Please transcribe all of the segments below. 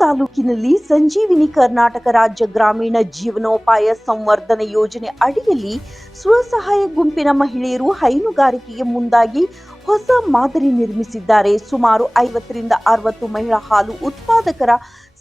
ತಾಲೂಕಿನಲ್ಲಿ ಸಂಜೀವಿನಿ ಕರ್ನಾಟಕ ರಾಜ್ಯ ಗ್ರಾಮೀಣ ಜೀವನೋಪಾಯ ಸಂವರ್ಧನೆ ಯೋಜನೆ ಅಡಿಯಲ್ಲಿ ಸ್ವಸಹಾಯ ಗುಂಪಿನ ಮಹಿಳೆಯರು ಹೈನುಗಾರಿಕೆಗೆ ಮುಂದಾಗಿ ಹೊಸ ಮಾದರಿ ನಿರ್ಮಿಸಿದ್ದಾರೆ. ಸುಮಾರು ಐವತ್ತರಿಂದ ಅರವತ್ತು ಮಹಿಳಾ ಹಾಲು ಉತ್ಪಾದಕರ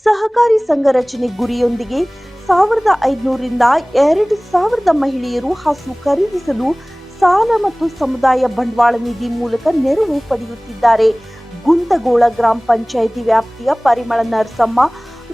ಸಹಕಾರಿ ಸಂಘ ರಚನೆ ಗುರಿಯೊಂದಿಗೆ ಸಾವಿರದ ಐದುನೂರಿಂದ ಎರಡು ಸಾವಿರದ ಮಹಿಳೆಯರು ಹಸು ಖರೀದಿಸಲು ಸಾಲ ಮತ್ತು ಸಮುದಾಯ ಬಂಡವಾಳ ನಿಧಿ ಮೂಲಕ ನೆರವು ಪಡೆಯುತ್ತಿದ್ದಾರೆ. ಗುಂತಗೋಳ ಗ್ರಾಮ ಪಂಚಾಯಿತಿ ವ್ಯಾಪ್ತಿಯ ಪರಿಮಳ ನರಸಮ್ಮ,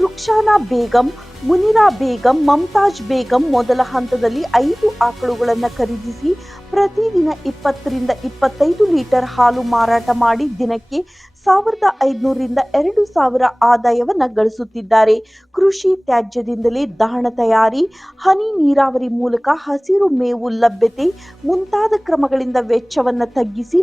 ರುಕ್ಷಾನಾ ಬೇಗಂ, ಮುನಿರಾ ಬೇಗಂ, ಮಮತಾಜ್ ಬೇಗಂ ಮೊದಲ ಹಂತದಲ್ಲಿ ಐದು ಆಕಳುಗಳನ್ನು ಖರೀದಿಸಿ ಪ್ರತಿದಿನ ಇಪ್ಪತ್ತರಿಂದ ಇಪ್ಪತ್ತೈದು ಲೀಟರ್ ಹಾಲು ಮಾರಾಟ ಮಾಡಿ ದಿನಕ್ಕೆ ಸಾವಿರದ ಐದುನೂರರಿಂದ ಎರಡು ಸಾವಿರ ಆದಾಯವನ್ನು ಗಳಿಸುತ್ತಿದ್ದಾರೆ. ಕೃಷಿ ತ್ಯಾಜ್ಯದಿಂದಲೇ ದಹನ ತಯಾರಿ, ಹನಿ ನೀರಾವರಿ ಮೂಲಕ ಹಸಿರು ಮೇವು ಲಭ್ಯತೆ ಮುಂತಾದ ಕ್ರಮಗಳಿಂದ ವೆಚ್ಚವನ್ನು ತಗ್ಗಿಸಿ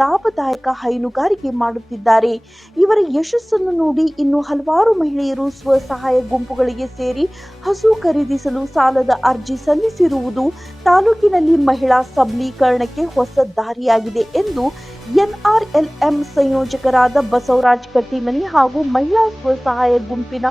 ಲಾಭದಾಯಕ ಹೈನುಗಾರಿಕೆ ಮಾಡುತ್ತಿದ್ದಾರೆ. ಇವರ ಯಶಸ್ಸನ್ನು ನೋಡಿ ಇನ್ನು ಹಲವಾರು ಮಹಿಳೆಯರು ಸ್ವಸಹಾಯ ಗುಂಪುಗಳಿಗೆ ಸೇರಿ ಹಸು ಖರೀದಿಸಲು ಸಾಲದ ಅರ್ಜಿ ಸಲ್ಲಿಸಿರುವುದು ತಾಲೂಕಿನಲ್ಲಿ ಮಹಿಳಾ ಸಬಲೀಕರಣಕ್ಕೆ ಹೊಸ ದಾರಿಯಾಗಿದೆ ಎಂದು ಎನ್ಆರ್ಎಲ್ಎಂ ಸಂಯೋಜಕರಾದ ಬಸವರಾಜ್ ಕಟ್ಟಿಮನಿ ಹಾಗೂ ಮಹಿಳಾ ಸ್ವಸಹಾಯ ಗುಂಪಿನ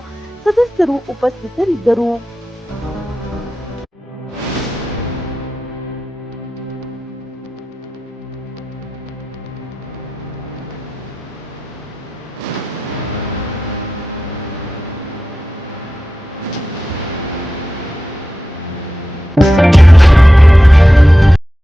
ಸದಸ್ಯರು ಉಪಸ್ಥಿತರಿದ್ದರು.